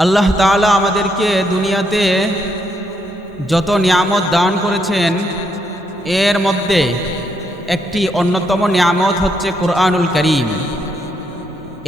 আল্লাহ তাআলা আমাদেরকে দুনিয়াতে যত নিয়ামত দান করেছেন, এর মধ্যে একটি অন্যতম নিয়ামত হচ্ছে কোরআনুল করিম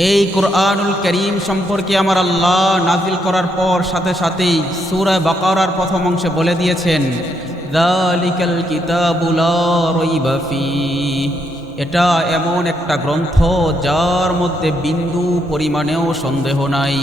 এই কোরআনুল করিম সম্পর্কে আমার আল্লাহ নাজিল করার পর সাথে সাথেই সুরা বাকারার প্রথম অংশে বলে দিয়েছেন। এটা এমন একটা গ্রন্থ যার মধ্যে বিন্দু পরিমাণেও সন্দেহ নাই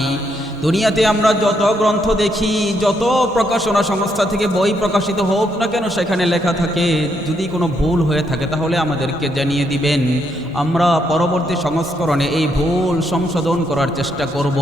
দুনিয়াতে আমরা যত গ্রন্থ দেখি, যত প্রকাশনা সংস্থা থেকে বই প্রকাশিত হোক না কেন, সেখানে লেখা থাকে, যদি কোনো ভুল হয়ে থাকে তাহলে আমাদেরকে জানিয়ে দিবেন আমরা পরবর্তী সংস্করণে এই ভুল সংশোধন করার চেষ্টা করব।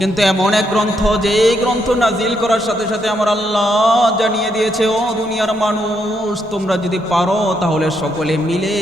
কিন্তু এমন এক গ্রন্থ যে গ্রন্থ নাজিল করার সাথে সাথে আমার আল্লাহ জানিয়ে দিয়েছে, ও দুনিয়ার মানুষ, তোমরা যদি পারো তাহলে সকলে মিলে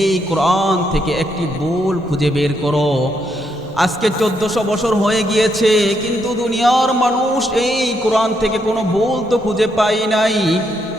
এই কোরআন থেকে একটি ভুল খুঁজে বের করো আজকে চোদ্দশো বছর হয়ে গিয়েছে, কিন্তু দুনিয়ার মানুষ এই কোরআন থেকে কোনো ভুল তো খুঁজে পাই নাই।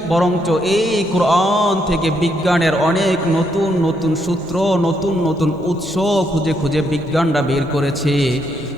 বরঞ্চ এই কোরআন থেকে বিজ্ঞানের অনেক নতুন নতুন সূত্র, নতুন নতুন উৎস খুঁজে খুঁজে বিজ্ঞানরা বের করেছে।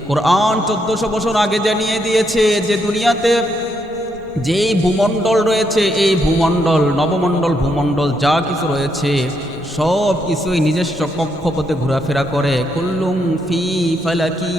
কোরআন চোদ্দশো বছর আগে জানিয়ে দিয়েছে যে দুনিয়াতে যেই ভূমণ্ডল রয়েছে, এই ভূমণ্ডল, নবমণ্ডল ভূমণ্ডল যা কিছু রয়েছে সব কিছুই নিজস্ব কক্ষপথে ঘোরাফেরা করে। কুল্লুং ফি ফালাকি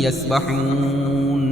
ইয়াসবাহুন।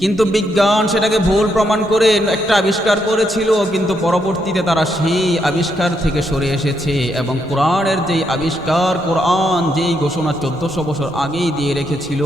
কিন্তু বিজ্ঞান সেটাকে ভুল প্রমাণ করে একটা আবিষ্কার করেছিল, কিন্তু পরবর্তীতে তারা সেই আবিষ্কার থেকে সরে এসেছে এবং কোরআনের যেই আবিষ্কার, কোরআন যেই ঘোষণা চোদ্দশো বছর আগেই দিয়ে রেখেছিল,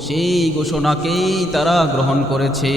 সেই ঘোষণাকেই তারা গ্রহণ করেছে।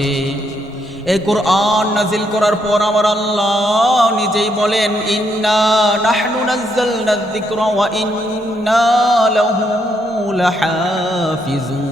এই কোরআন নাজিল করার পর আমার আল্লাহ নিজেই বলেন, ইন্না নাহনু নাজ্জালনা যিকরা ওয়া ইন্না লাহু লাহাফিজুন।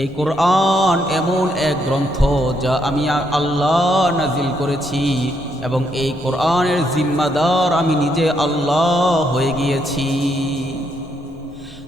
এই কোরআন এমন এক গ্রন্থ যা আমি আল্লাহ নাজিল করেছি এবং এই কোরআনের জিম্মাদার আমি নিজে আল্লাহ হয়ে গিয়েছি।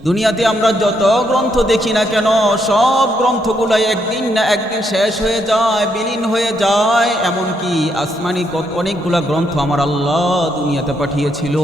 দুনিয়াতে আমরা যত গ্রন্থ দেখি না কেন, সব গ্রন্থগুলাই একদিন না একদিন শেষ হয়ে যায়, বিলীন হয়ে যায়। এমনকি আসমানি অনেকগুলা গ্রন্থ আমার আল্লাহ দুনিয়াতে পাঠিয়েছিল।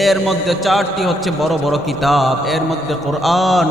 এর মধ্যে চারটি হচ্ছে বড় বড় কিতাব, এর মধ্যে কোরআন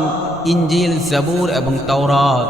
ইঞ্জিল জাবুর এবং তাওরাত।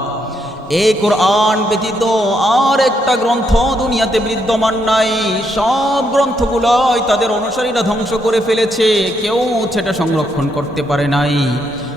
এই কোরআন ব্যতীত আর একটা গ্রন্থ দুনিয়াতে বিদ্যমান নাই। সব গ্রন্থগুলোই তাদের অনুসারীরা ধ্বংস করে ফেলেছে। কেউ সেটা সংরক্ষণ করতে পারে নাই।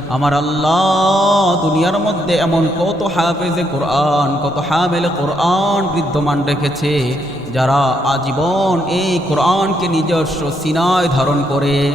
আমার আল্লাহ দুনিয়ার মধ্যে এমন কত হাফেজে কোরআন, কত হামেলে কোরআন বিদ্যমান রেখেছে, যারা আজীবন এই কোরআনকে নিজস্ব সিনায় ধারণ করে।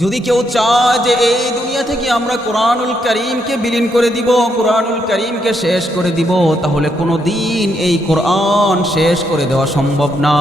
যদি কেউ চায় যে এই দুনিয়া থেকে আমরা কোরআনুল করিমকে বিলীন করে দিব, কোরআনুল করিমকে শেষ করে দিব, তাহলে কোনো দিন এই কোরআন শেষ করে দেওয়া সম্ভব না।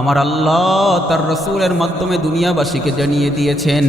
আমার আল্লাহ তার রসুলের মাধ্যমে দুনিয়াবাসীকে জানিয়ে দিয়েছেন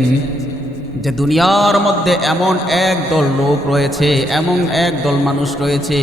যে দুনিয়ার মধ্যে এমন এক দল লোক রয়েছে, এমন এক দল মানুষ রয়েছে,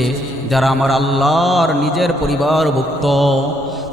যারা আমার আল্লাহর নিজের পরিবারভুক্ত।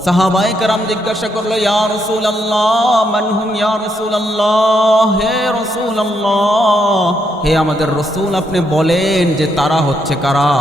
সাহাবাই কারাম জিজ্ঞাসা করল, ইয়া রসুল আল্লাহ মানহুম ইয়া রসুল আল্লাহ হে রসুল আল্লাহ হে আমাদের রসুল, আপনি বলেন যে তারা হচ্ছে কারা?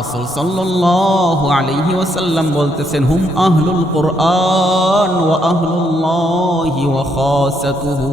রসুল সাল্লাল্লাহু আলাইহি ওয়াসাল্লাম বলতেছেন, হুম আহলুল কোরআন ওয়া আহলুল্লাহি ওয়া খাসাতুহু।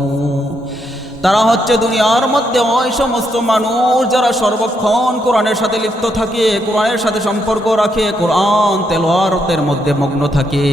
তারা হচ্ছে দুনিয়ার মধ্যে ওই সমস্ত মানুষ যারা সর্বক্ষণ কোরআনের সাথে লিপ্ত থাকে, কোরআনের সাথে সম্পর্ক রাখে, কোরআন তেলোয়ারতের মধ্যে মগ্ন থাকে।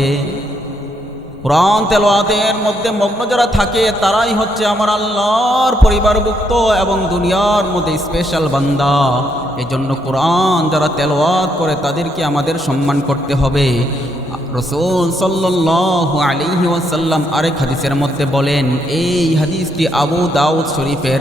কোরআন তেলোয়াতের মধ্যে মগ্ন যারা থাকে, তারাই হচ্ছে আমার আল্লাহর পরিবারভুক্ত এবং দুনিয়ার মধ্যে স্পেশাল বান্দা। এই জন্য কোরআন যারা তেলোয়াত করে, তাদেরকে আমাদের সম্মান করতে হবে। রসুল সাল্লাল্লাহু আলিহি ওয়াসাল্লাম আরেক হাদিসের মধ্যে বলেন, এই হাদিসটি আবু দাউদ শরীফের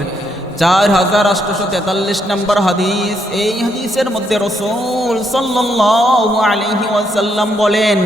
চার হাজার আটশোশো তেতাল্লিশ নম্বর হাদিস। এই হাদিসের মধ্যে রসুল সাল্লাল্লাহু আলাইহি ওয়াসাল্লাম বলেন,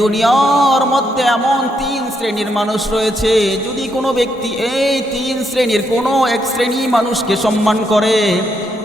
দুনিয়ার মধ্যে এমন তিন শ্রেণির মানুষ রয়েছে, যদি কোনো ব্যক্তি এই তিন শ্রেণির কোনো এক শ্রেণি মানুষকে সম্মান করে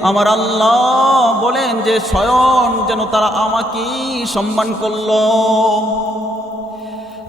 আমার আল্লাহ বলেন যে স্বয়ং যেন তারা আমাকেই সম্মান করল।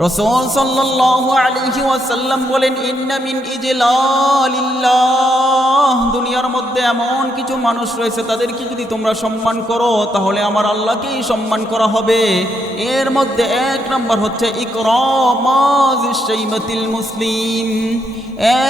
রসুল সাল্লাল্লাহু আলাইহি ওয়াসাল্লাম বলেন, ইন্না মিন ইজলালিল্লাহ। দুনিয়ার মধ্যে এমন কিছু মানুষ রয়েছে, তাদেরকে যদি তোমরা সম্মান করো, তাহলে আমার আল্লাহকেই সম্মান করা হবে। এর মধ্যে এক নম্বর হচ্ছে ইকরামাজিল মুসলিম।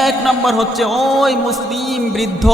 এক নম্বর হচ্ছে, ওই মুসলিম বৃদ্ধ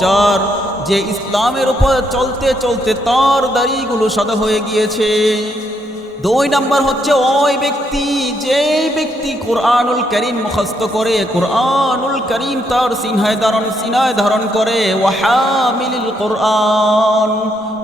যার যে ইসলামের উপর চলতে চলতে তার দাড়িগুলো সাদা হয়ে গিয়েছে। দুই নাম্বার হচ্ছে ওই ব্যক্তি যে ব্যক্তি কোরআনুল করিম মুখস্থ করে, কোরআনুল করিম তার সিনহায় ধারণ সিনায় ধারণ করে। ওয়াহামিল কোরআন।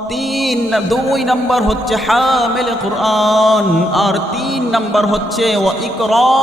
তিন, দুই নাম্বার হচ্ছে হামিল কোরআন। আর তিন নাম্বার হচ্ছে ওয়া ইকরা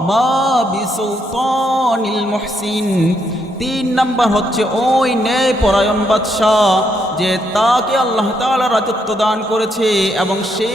মা বিসুলতানিল মুহসিন। তিন নাম্বার হচ্ছে ওই ন্যায় পরায়ণ বাদশাহ যে তাকে আল্লাহ তাআলা রাজত্ব দান করেছে এবং সে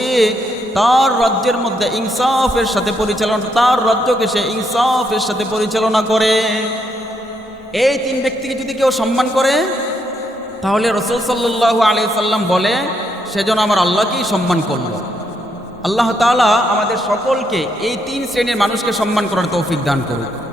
তার রাজ্যের মধ্যে ইনসাফের সাথে পরিচালনা, তার রাজ্যকে সে ইনসাফের সাথে পরিচালনা করে। এই তিন ব্যক্তিকে যদি কেউ সম্মান করে, তাহলে রসুল সাল্লাহ আলিয়া সাল্লাম বলে সেজন্য আমার আল্লাহকেই সম্মান করল। আল্লাহ তাআলা আমাদের সকলকে এই তিন শ্রেণির মানুষকে সম্মান করার তৌফিক দান করুক।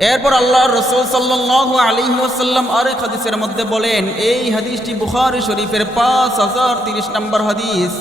এরপর আল্লাহ রসুল সাল্লাহ আলী ওসাল্লাম আরেক হাদিসের মধ্যে বলেন, এই হাদিসটি বুখারি শরীফের পাঁচ হাজার তিরিশ নম্বর হাদিস।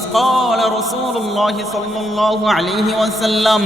রসুল্লাহ সাল্লাহ আলী ওয়াসাল্লাম,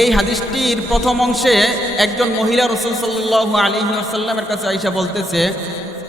এই হাদিসটির প্রথম অংশে একজন মহিলা রসুল সাল্লাহ আলী ওসাল্লামের কাছে আইসা বলতেছে,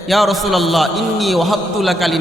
ইয়া রসুল আল্লাহ ইন্নি ওহাবতুল্লা কালী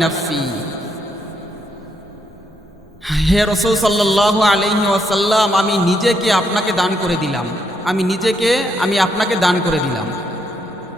হে রসুল সাল্লাহ আলী ওয়াসাল্লাম, আমি নিজেকে আপনাকে দান করে দিলাম। আমি নিজেকে, আমি আপনাকে দান করে দিলাম।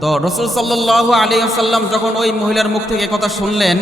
তো রসুল সাল্লাহ আলিয়াল্লাম যখন ওই মহিলার মুখ থেকে কথা শুনলেন,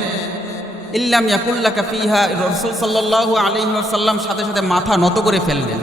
ইল্লাম ইয়াকুল্লা কাফিহা রসুল সাল্লাহ আলিহাসাল্লাম সাথে সাথে মাথা নত করে ফেললেন।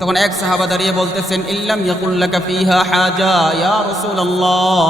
তখন এক সাহাবা দাঁড়িয়ে বলতেছেন, ইল্লাম ইয়াকুল্লা কাফিহা হাজা, ইয়া রসুল আল্লাহ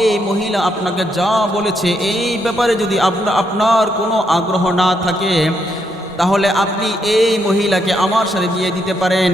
এই মহিলা আপনাকে যা বলেছে, এই ব্যাপারে যদি আপনার আপনার কোনো আগ্রহ না থাকে তাহলে আপনি এই মহিলাকে আমার সাথে বিয়ে দিতে পারেন।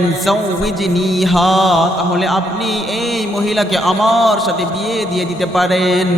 নিহা তাহলে আপনি এই মহিলাকে আমার সাথে বিয়ে দিয়ে দিতে পারেন।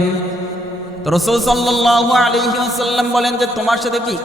রসুল সাল্লাল্লাহু আলহিহাসাল্লাম বলেন যে, তোমার সাথে কি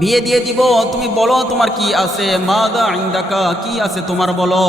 বিয়ে দিয়ে দিব? তুমি বলো তোমার কি আছে? মাদা ইন্দাকা, কি আছে তোমার বলো?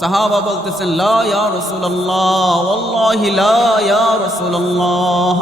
সাহাবা বলতেছেন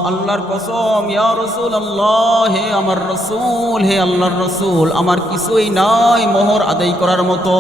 আল্লাহর কসম, ইয়া রাসূলুল্লাহ, হে আমার রাসূল, হে আল্লাহর রাসূল, আমার কিছুই নাই মোহর আদায় করার মতো।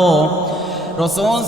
রসুল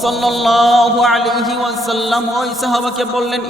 ওয়াসাল্লাম ওই সাহাবাকে বললেন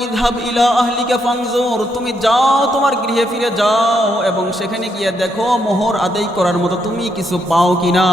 ইলা তুমি যাও তোমার গৃহে ফিরে যাও এবং সেখানে গিয়ে দেখো মোহর আদায় করার মতো তুমি কিছু পাও কিনা।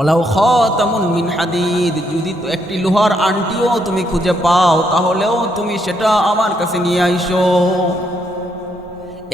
ওলাও খাতামুন মিন হাদিদ, যদি একটি লোহার আংটিও তুমি খুঁজে পাও, তাহলেও তুমি সেটা আমার কাছে নিয়ে আইসো।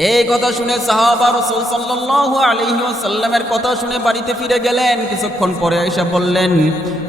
এই কথা শুনে সাহাবা রসুল সাল্লাল্লাহু আলাইহি ওয়াসাল্লামের কথা শুনে বাড়িতে ফিরে গেলেন। কিছুক্ষণ পরে এসে বললেন,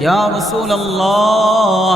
ইয়া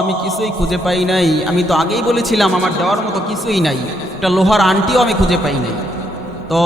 আমি কিছুই খুঁজে পাই নাই। আমি তো আগেই বলেছিলাম আমার দেওয়ার মতো কিছুই নাই। একটা লোহার আংটিও আমি খুঁজে পাই নাই। তো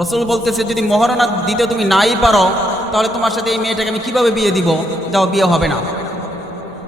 রসুল বলতেছে, যদি মহারণা দিতে তুমি নাই পারো তাহলে তোমার সাথে এই মেয়েটাকে আমি কীভাবে বিয়ে দিব? যাও, বিয়ে হবে না।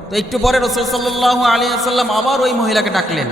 তো একটু পরে রসুল সাল্লাহ আলী সাল্লাম আবার ওই মহিলাকে ডাকলেন।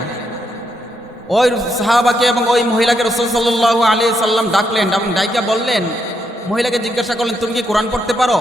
ওই সাহাবাকে এবং ওই মহিলাকে রসুল সাল্লাহ আলী সাল্লাম ডাকলেন এবং ডাইকা বললেন, মহিলাকে জিজ্ঞাসা করলেন, তুমি কি কোরআন পড়তে পারো?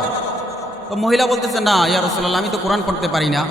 তো মহিলা বলতেছে, না, ইয়া রসুল্লাহ আমি তো কোরআন পড়তে পারি না।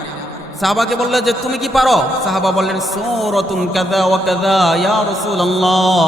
সাহাবাকে বললেন যে, তুমি কি পারো? সাহাবা বললেন, সৌরতুন কাদা ও কাদা ইয়া রসুল আল্লাহ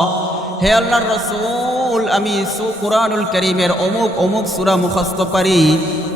হে আল্লাহর রসুল আমি কোরআনুল করিমের অমুক অমুক সুরা মুখস্থ পারি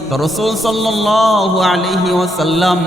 তো রসুল সাল্লাল্লাহু আলাইহি ওয়াসাল্লাম,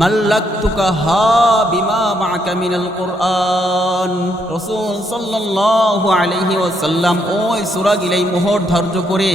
মাল্লাকতুকা হা বিমা মাআকা মিনাল কোরআন। রসুল সাল্লাল্লাহু আলাইহি ওয়াসাল্লাম ওই সূরা গিলাই মোহর ধার্য করে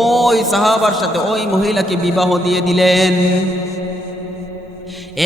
ওই সাহাবার সাথে ওই মহিলাকে বিবাহ দিয়ে দিলেন।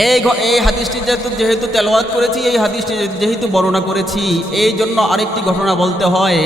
এই এই হাদিসটি যেহেতু যেহেতু তেলাওয়াত করেছি, এই হাদিসটি যেহেতু বর্ণনা করেছি এই জন্য আরেকটি ঘটনা বলতে হয়।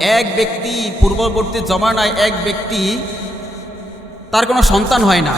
এক ব্যক্তি পূর্ববর্তী জমানায় এক ব্যক্তি তার কোনো সন্তান হয় না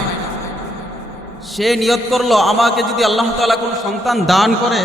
সে নিয়ত করল, আমাকে যদি আল্লাহ তাআলা কোনো সন্তান দান করে,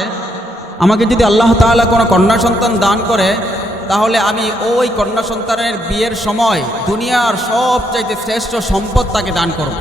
আমাকে যদি আল্লাহ তাআলা কোনো কন্যা সন্তান দান করে, তাহলে আমি ওই কন্যা সন্তানের বিয়ের সময় দুনিয়ার সবচাইতে শ্রেষ্ঠ সম্পদ তাকে দান করব।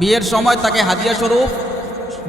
বিয়ের সময় তাকে হাদিয়া স্বরূপ,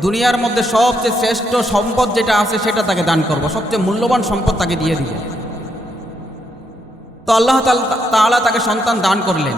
দুনিয়ার মধ্যে সবচেয়ে শ্রেষ্ঠ সম্পদ যেটা আছে সেটা তাকে দান করব, সবচেয়ে মূল্যবান সম্পদ তাকে দিয়ে দিব তো আল্লাহ তাআলা তাকে সন্তান দান করলেন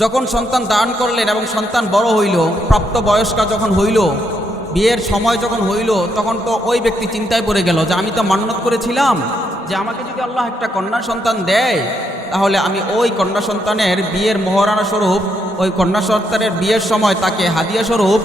যখন সন্তান দান করলেন এবং সন্তান বড় হইল প্রাপ্ত বয়স্কা যখন হইল, বিয়ের সময় যখন হইল, তখন তো ওই ব্যক্তি চিন্তায় পড়ে গেল যে আমি তো মান্যত করেছিলাম, যে আমাকে যদি আল্লাহ একটা কন্যা সন্তান দেয়, তাহলে আমি ওই কন্যা সন্তানের বিয়ের মহারানা স্বরূপ, ওই কন্যা সন্তানের বিয়ের সময় তাকে হাদিয়া স্বরূপ,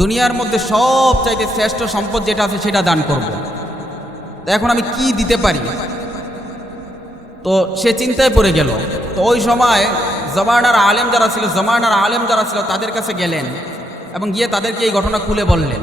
দুনিয়ার মধ্যে সব চাইতে শ্রেষ্ঠ সম্পদ যেটা আছে সেটা দান করব। এখন আমি কি দিতে পারি তো সে চিন্তায় পড়ে গেল। তো ওই সময় জমানার আলেম যারা ছিল, জমানার আলেম যারা ছিল, তাদের কাছে গেলেন এবং গিয়ে তাদেরকে এই ঘটনা খুলে বললেন।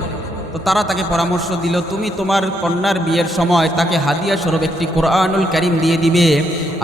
তো তারা তাকে পরামর্শ দিল, তুমি তোমার কন্যার বিয়ের সময় তাকে হাদিয়া স্বরূপ একটি কোরআনুল করিম দিয়ে দিবে।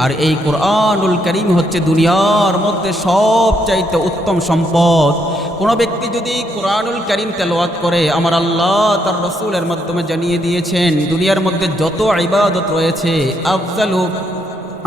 আর এই কোরআনুল করিম হচ্ছে দুনিয়ার মধ্যে সবচাইতে উত্তম সম্পদ। কোনো ব্যক্তি যদি কোরআনুল করিম তেলাওয়াত করে, আমার আল্লাহ তার রসুলের মাধ্যমে জানিয়ে দিয়েছেন, দুনিয়ার মধ্যে যত ইবাদত রয়েছে, আফজালু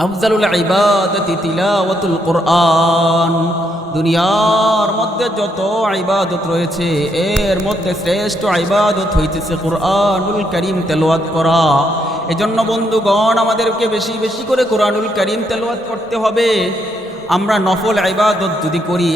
আফজালুল ইবাদতি তিলাওয়াতুল কোরআন। দুনিয়ার মধ্যে যত ইবাদত রয়েছে, এর মধ্যে শ্রেষ্ঠ ইবাদত হইতেছে কোরআনুল করিম তেলাওয়াত করা। এজন্য বন্ধুগণ, আমাদেরকে বেশি বেশি করে কোরআনুল করিম তেলাওয়াত করতে হবে। আমরা নফল ইবাদত যদি করি,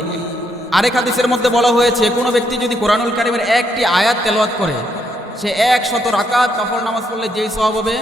আরেক হাদিসের মধ্যে বলা হয়েছে, কোনো ব্যক্তি যদি কোরআনুল করিমের একটি আয়াত তেলাওয়াত করে, সে এক শত রাকাত নফল নামাজ পড়লে যেই সওয়াব হবে?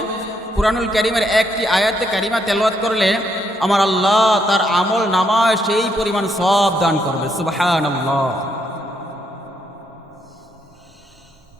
কুরআনুল করিমের একটি আয়াতে কারিমা তেলাওয়াত করলে আমার আল্লাহ তার আমল নামায় সেই পরিমাণ সব দান করবে। সুবহান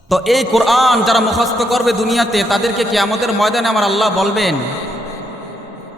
তো এই কোরআন যারা মুখস্থ করবে দুনিয়াতে, তাদেরকে কিয়ামতের ময়দানে আমার আল্লাহ বলবেন,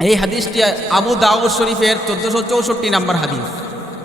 এই হাদিসটি আবু দাউদ শরীফের চোদ্দশো চৌষট্টি নাম্বার হাদিস।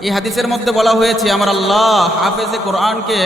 এই হাদিসের মধ্যে বলা হয়েছে, আমার আল্লাহ হাফেজে কোরআনকে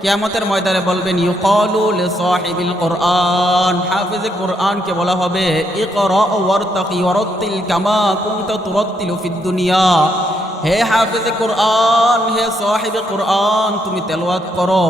কিয়ামতের ময়দানে বলবেন, ইউকালু লি সাহিবিল কোরআন। হাফেজে কোরআনকে বলা হবে, ইকরা ওয়ারতাকি ওয়ারাত্তিল কামা কুনতা তুরাত্তিলু ফিদ দুনিয়া। হে হাফেজে কোরআন, হে সাহিবে কোরআন, তুমি তেলাওয়াত করো।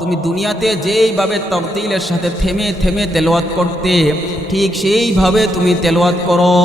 তুমি দুনিয়াতে যেইভাবে তরতিলের সাথে থেমে থেমে তেলাওয়াত করতে, ঠিক সেইভাবে তুমি তেলাওয়াত করো।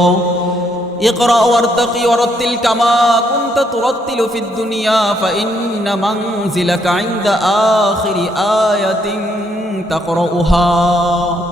اقرأ وارتقي ورتل كما كنت ترتل في الدنيا فإن منزلك عند آخر آية تقرأها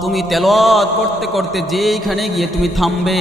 তুমি তেলাওয়াত করতে করতে যেইখানে গিয়ে তুমি থামবে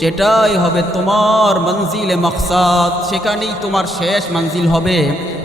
সেটাই হবে তোমার মঞ্জিলে মকসাদ সেখানেই তোমার শেষ মঞ্জিল হবে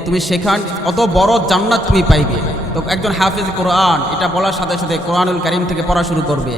তুমি সেখান অত বড় জান্নাত তুমি পাইবে তো একজন হাফিজ কোরআন এটা বলার সাথে সাথে কোরআনুল করিম থেকে পড়া শুরু করবে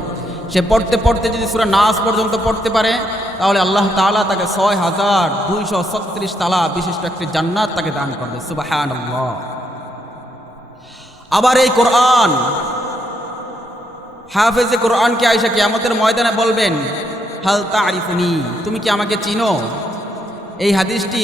সে পড়তে পড়তে যদি সুরা নাস পর্যন্ত পড়তে পারে, তাহলে আল্লাহ তাআলা তাকে ছয় হাজার দুইশো ছত্রিশ তালা বিশিষ্ট একটি জান্নাত তাকে দান করবে। সুবাহান আবার এই কোরআন, হাফেজে কোরআনকে আইসা কিয়ামতের ময়দানে বলবেন, হাল আরিফুনি তুমি কি আমাকে চিনো? এই হাদিসটি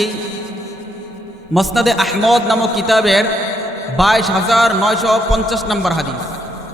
মসনাদে আহমদ নামক কিতাবের বাইশ হাজার নয়শো পঞ্চাশ নম্বর হাদিস।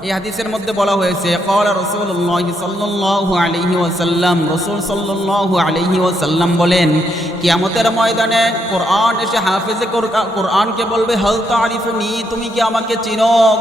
এই হাদিসের মধ্যে বলা হয়েছে কল রসুল্লাহ আলাইহি ওয়াসাল্লাম। রসুল সাল্লাল্লাহু আলাইহি ওয়াসাল্লাম বলেন, কিয়ামতের ময়দানে কোরআন এসে হাফেজে কোরআ- কোরআনকে বলবে, হাল তারিফুনি, তুমি কি আমাকে চিনো?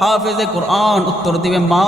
হাফেজে কোরআন উত্তর দিবে, মা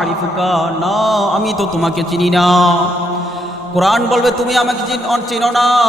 আরিফুকা, না, আমি তো তোমাকে চিনি না। কোরআন বলবে, তুমি আমাকে চিনো না।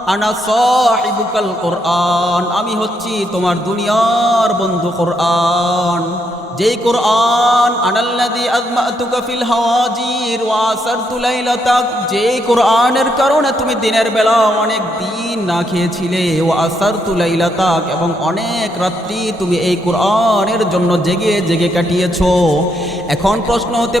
আনা সাহিবুকাল কোরআন। আমি হচ্ছি তোমার দুনিয়ার বন্ধু কোরআন। যেই কোরআন আনাল্লাদি আজমাতুকা ফিল হাওয়াজির ওয়া আসারতু লাইলাতাক। যেই কোরআনের কারণে তুমি দিনের বেলা অনেক দিন না খেয়েছিলে ও আসারতু লাইলাতাক এবং অনেক রাত্রি তুমি এই কোরআনের জন্য জেগে জেগে কাটিয়েছো। এখন প্রশ্ন হতে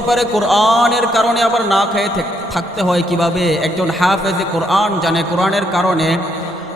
পারে, কোরআনের কারণে আবার না খেয়ে থাক- থাকতে হয় কীভাবে? একজন হাফেজে কোরআন জানে কোরআনের কারণে।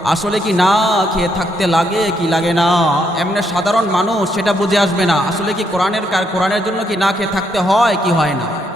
আসলে কি না খেয়ে থাকতে লাগে, কি লাগে না? এমনি সাধারণ মানুষ সেটা বুঝে আসবে না। আসলে কি কোরআনের কার- কোরআনের জন্য কি না খেয়ে থাকতে হয়, কি হয় না?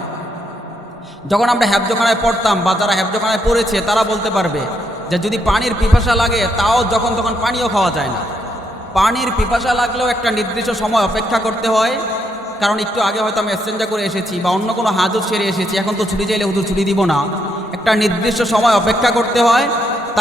যখন আমরা হ্যাবজখানায় পড়তাম বা যারা হ্যাবজখানায় পড়েছে, তারা বলতে পারবে যে যদি পানির পিপাসা লাগে, তাও যখন তখন পানিও খাওয়া যায় না। পানির পিপাসা লাগলেও একটা নির্দিষ্ট সময় অপেক্ষা করতে হয়। কারণ একটু আগে হয়তো আমি এক্সচেঞ্জা করে এসেছি বা অন্য কোনো হাজত সেরে এসেছি, এখন তো ছুটি চাইলে হুজুর ছুটি দিব না। একটা নির্দিষ্ট সময় অপেক্ষা করতে হয়,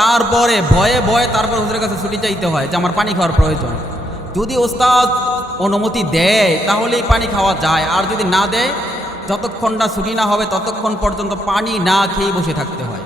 তারপরে ভয়ে ভয়ে তারপর হুজুরের কাছে ছুটি চাইতে হয় যে আমার পানি খাওয়ার প্রয়োজন। যদি ওস্তাদ অনুমতি দেয়, তাহলেই পানি খাওয়া যায়, আর যদি না দেয়, যতক্ষণ না ছুটি না হবে, ততক্ষণ পর্যন্ত পানি না খেয়ে বসে থাকতে হয়।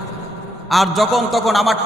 আর যখন তখন আমার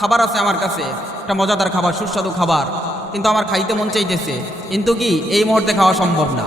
খাবার আছে আমার কাছে, একটা মজাদার খাবার, সুস্বাদু খাবার, কিন্তু আমার খাইতে মন চাইতেছে, কিন্তু কি, এই মুহূর্তে খাওয়া সম্ভব না।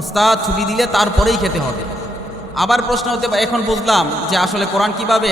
ওস্তাদ ছুটি দিলে তারপরেই খেতে হবে। আবার প্রশ্ন হতে পারে, এখন বুঝলাম যে আসলে কোরআন কীভাবে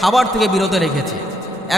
খাবার থেকে বিরত রেখেছে।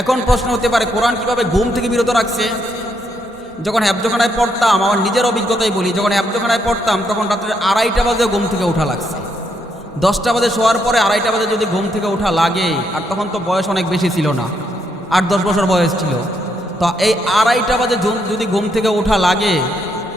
এখন প্রশ্ন হতে পারে, কোরআন কীভাবে ঘুম থেকে বিরত রাখছে? যখন হ্যাবজখানায় পড়তাম, আমার নিজের অভিজ্ঞতাই বলি, যখন হ্যাবজখানায় পড়তাম, তখন রাত্রে আড়াইটা বাজে ঘুম থেকে ওঠা লাগছে। দশটা বাজে শোয়ার পরে আড়াইটা বাজে যদি ঘুম থেকে ওঠা লাগে, আর তখন তো বয়স অনেক বেশি ছিল না, আট দশ বছর বয়স ছিল। তো এই আড়াইটা বাজে যদি ঘুম থেকে ওঠা লাগে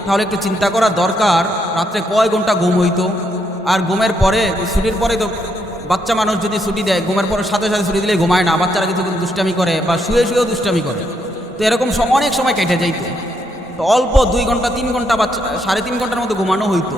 তাহলে একটু চিন্তা করা দরকার। রাত্রে কয় ঘণ্টা ঘুম হইতো? আর ঘুমের পরে, ছুটির পরে তো বাচ্চা মানুষ যদি ছুটি দেয়, ঘুমের পরে সাথে সাথে ছুটি দিলে ঘুমায় না। বাচ্চারা কিছু কিছু দুষ্টামি করে বা শুয়ে শুয়েও দুষ্টামি করে। তো এরকম সময় অনেক সময় কেটে যাইতো। তো অল্প দুই ঘণ্টা, তিন ঘণ্টা বাচ্চা সাড়ে তিন ঘণ্টার মতো ঘুমানো হইতো।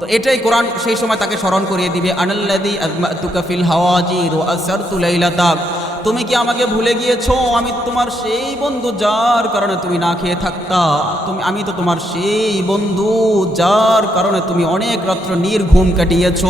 তো এটাই কোরআন সেই সময় তাকে স্মরণ করিয়ে দিবে আনাল্লাদি আজমাতুকা ফিল হাওয়াজির ও আসারতু লাইলাতাক। তুমি কি আমাকে ভুলে গিয়েছো? আমি তোমার সেই বন্ধু যার কারণে তুমি না খেয়ে থাকতা। তুমি আমি তো তোমার সেই বন্ধু যার কারণে তুমি অনেক রাত্র নির্ঘুম কাটিয়েছ।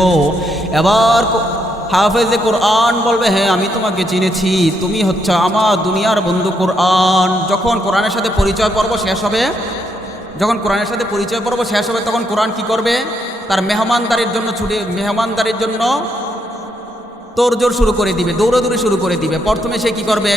এবার হাফেজে কোরআন বলবে হ্যাঁ আমি তোমাকে চিনেছি। তুমি হচ্ছে আমার দুনিয়ার বন্ধু কোরআন। যখন কোরআনের সাথে পরিচয় পর্ব শেষ হবে, যখন কোরআনের সাথে পরিচয় পর্ব শেষ হবে, তখন কোরআন কি করবে? তার মেহমানদারির জন্য ছুটে মেহমানদারির জন্য তোড়জোড় শুরু করে দিবে, দৌড়াদৌড়ি শুরু করে দিবে। প্রথমে সে কি করবে?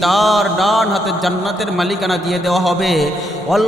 তার ডান হাতের জান্নাতের মালিকানা দিয়ে দেওয়া হবে। অল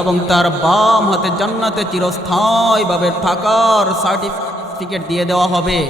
এবং তার বাম হাতে জান্নাতে চিরস্থায়ীভাবে থাকার সার্টিফিকেট দিয়ে দেওয়া হবে।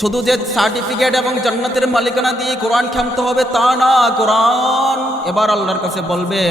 শুধু যে সার্টিফিকেট এবং জান্নাতের মালিকানা দিয়ে কোরআন ক্ষমতে হবে, তা না, কোরআন এবার আল্লাহর কাছে বলবে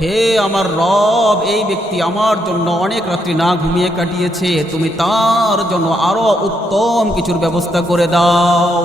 হে আমার রব, এই ব্যক্তি আমার জন্য অনেক রাত্রি না ঘুমিয়ে কাটিয়েছে। তুমি তার জন্য আরও উত্তম কিছুর ব্যবস্থা করে দাও।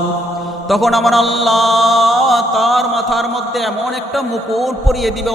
তখন আমার আল্লাহ তার মাথার মধ্যে এমন একটা মুকুট পরিয়ে দিবে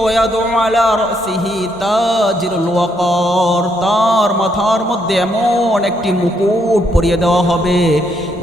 তার মাথার মধ্যে এমন একটি মুকুট পরিয়ে দেওয়া হবে,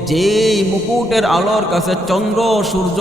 যেই মুকুটের আলোর কাছে চন্দ্র, সূর্য,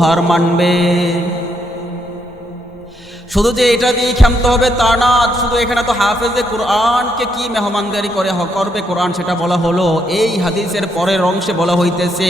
হার মানবে। শুধু যে এটা দিয়ে ক্ষমতে হবে তা না শুধু এখানে তো হাফেজে কোরআনকে কি মেহমানদারি করে করবে কোরআন সেটা বলা হলো। এই হাদিসের পরের অংশে বলা হইতেছে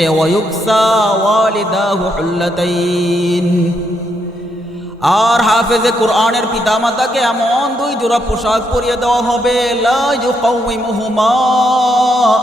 আর হাফেজে কোরআনের পিতামাতাকে এমন দুই জোড়া পোশাক পরিয়ে দেওয়া হবে, লা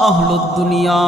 আহলুদ দুনিয়া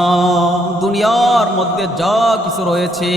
দুনিয়ার মধ্যে যা কিছু রয়েছে,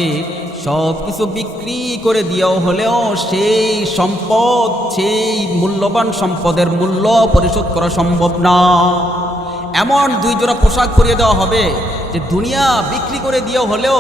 সব কিছু বিক্রি করে দিয়েও হলেও সেই সম্পদ, সেই মূল্যবান সম্পদের মূল্য পরিশোধ করা সম্ভব না। এমন দুই জোড়া পোশাক পরিয়ে দেওয়া হবে যে দুনিয়া বিক্রি করে দিয়েও হলেও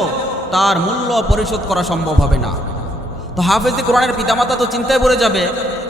তার মূল্য পরিশোধ করা সম্ভব হবে না। তো হাফেজে কোরআনের পিতামাতা তো চিন্তায় পড়ে যাবে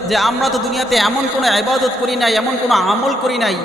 যে আমরা তো দুনিয়াতে এমন কোনো ইবাদত করি নাই, এমন কোনো আমল করি নাই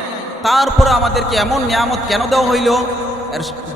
তারপরে আমাদেরকে এমন নিয়ামত কেন দেওয়া হইল?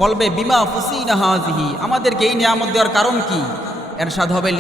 বলবে, বিমা ফুসিনা হাজিহি আমাদেরকে এই নিয়ামত দেওয়ার কারণ কি? এরশাদ হবে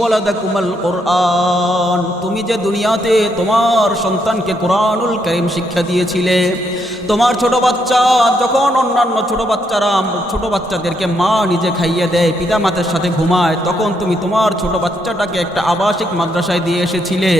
ওয়ালাদাকুমাল কোরআন। তুমি যে দুনিয়াতে তোমার সন্তানকে কোরআনুল করিম শিক্ষা দিয়েছিলে, তোমার ছোট বাচ্চা, যখন অন্যান্য ছোট বাচ্চারা, ছোট বাচ্চাদেরকে মা নিজে খাইয়ে দেয় পিতা মাতার সাথে ঘুমায়, তখন তুমি তোমার ছোট বাচ্চাটাকে একটা আবাসিক মাদ্রাসায় দিয়ে এসেছিলে।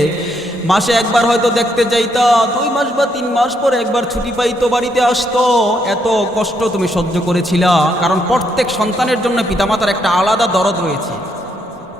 মাসে একবার হয়তো দেখতে যাইতা, দুই মাস বা তিন মাস পরে একবার ছুটি পাইতো, বাড়িতে আসতো। এত কষ্ট তুমি সহ্য করেছিলা, কারণ প্রত্যেক সন্তানের জন্য পিতামাতার একটা আলাদা দরদ রয়েছে।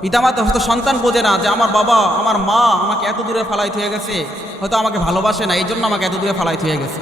পিতামাতা হয়তো সন্তান বোঝে না যে আমার বাবা, আমার মা আমাকে এত দূরে ফালাই হয়ে গেছে, হয়তো আমাকে ভালোবাসে না এই জন্য আমাকে এত দূরে ফালাই হয়ে গেছে।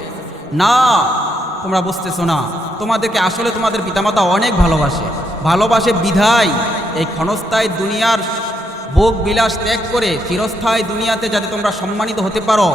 না, তোমরা বুঝতেছো না, তোমাদেরকে আসলে তোমাদের পিতামাতা অনেক ভালোবাসে। ভালোবাসে বিধায়, এই ক্ষণস্থায় দুনিয়ার ভোগ বিলাস ত্যাগ করে চিরস্থায়ী দুনিয়াতে যাতে তোমরা সম্মানিত হতে পারো,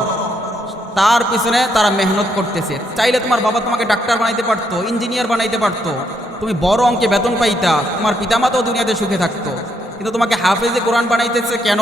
তার পিছনে তারা মেহনত করতেছে। চাইলে তোমার বাবা তোমাকে ডাক্তার বানাইতে পারতো, ইঞ্জিনিয়ার বানাইতে পারতো। তুমি বড় অঙ্কে বেতন পাইতা, তোমার পিতামাতাও দুনিয়াতে সুখে থাকতো। কিন্তু তোমাকে হাফেজে কোরআন বানাইতেছে কেন?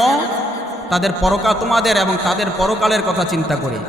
তাদের পরকাল তোমাদের এবং তাদের পরকালের কথা চিন্তা করে।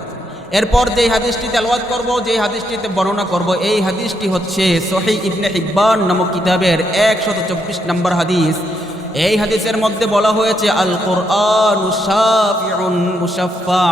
এরপর যেই হাদিসটি তেলওয়াত করব, যেই হাদিসটিতে বর্ণনা করব, এই হাদিসটি হচ্ছে সহি ইবনে হিব্বান নামক কিতাবের একশত চব্বিশ নম্বর হাদিস। এই হাদিসের মধ্যে বলা হয়েছে আল কোরআন মুসাফা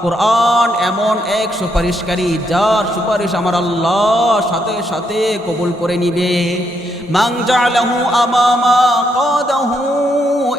কোরআন এমন এক সুপারিশকারী, যার সুপারিশ আমার আল্লাহ সাথে সাথে কবুল করে নিবে। মাং জালাহু আমামা কাদাহু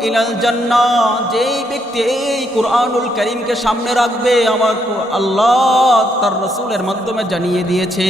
ইলাল জান্নাহ, যেই ব্যক্তি এই কোরআনুল করিমকে সামনে রাখবে, আমার আল্লাহ তার রসুলের মাধ্যমে জানিয়ে দিয়েছে,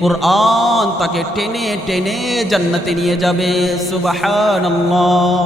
কোরআন তাকে টেনে টেনে জান্নাতে নিয়ে যাবে। সুবহানাল্লাহ।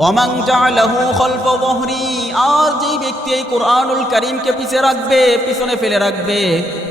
ওয়ামান জালাহু খলফ যহরি আর যেই ব্যক্তি এই কোরআনুল করিমকে পিছে রাখবে, পিছনে ফেলে রাখবে,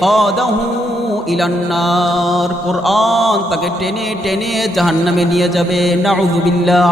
কাদাহু ইলান্নার কোরআন তাকে টেনে টেনে জাহান্নামে নিয়ে যাবে। নাউযুবিল্লাহ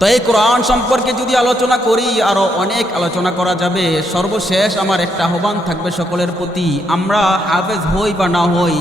তো এই কোরআন সম্পর্কে যদি আলোচনা করি আরও অনেক আলোচনা করা যাবে। সর্বশেষ আমার একটা আহ্বান থাকবে সকলের প্রতি। আমরা হাফেজ হই বা না হই,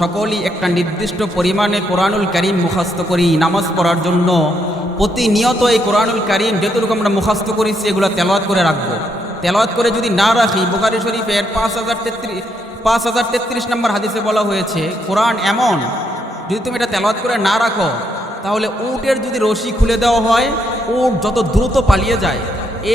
সকলেই একটা নির্দিষ্ট পরিমাণে কোরআনুল করিম মুখস্থ করি নামাজ পড়ার জন্য। প্রতিনিয়ত এই কোরআনুল করিম যতটুকু আমরা মুখস্থ করি, সেগুলো তেলাওয়াত করে রাখব। তেলাওয়াত করে যদি না রাখি, বুখারি শরীফের পাঁচ হাজার তেত্রিশ পাঁচ হাজার তেত্রিশ নম্বর হাদিসে বলা হয়েছে, কোরআন এমন, যদি তুমি এটা তেলাওয়াত করে না রাখো তাহলে উটের যদি রশি খুলে দেওয়া হয়, উট যত দ্রুত পালিয়ে যায়,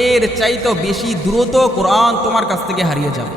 এর চাইতো বেশি দ্রুত কোরআন তোমার কাছ থেকে হারিয়ে যাবে।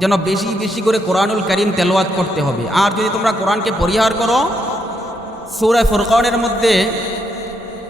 যেন বেশি বেশি করে কোরআনুল করিম তেলোয়াত করতে হবে। আর যদি তোমরা কোরআনকে পরিহার করো সৌরায় ফুরকানের মধ্যে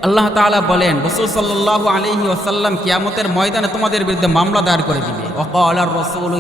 আল্লাহ তালা বলেন, রসুল সাল্লাহ আলহি ওসাল্লাম কিয়ামতের ময়দানে তোমাদের বিরুদ্ধে মামলা দায়ের করে দিবে। অকালার রসুল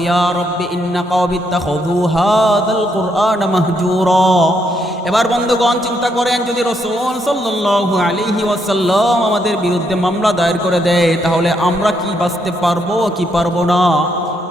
এবার বন্ধুগণ, চিন্তা করেন, যদি রসুল সাল্লাল্লাহু আলাইহি ওয়াসাল্লাম আমাদের বিরুদ্ধে মামলা দায়ের করে দেয়, তাহলে আমরা কি বাঁচতে পারব, কি পারব না?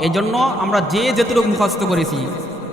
এজন্য আমরা যে যেটুকু মুখস্থ করেছি,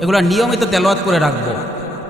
এগুলো নিয়মিত তেলাওয়াত করে রাখব।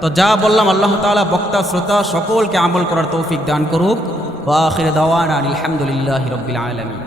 তো যা বললাম, আল্লাহ তাআলা বক্তা, শ্রোতা সকলকে আমল করার তৌফিক দান করুক। ওয়া আখির দাওয়ানা আলহামদুলিল্লাহি রাব্বিল আলামিন।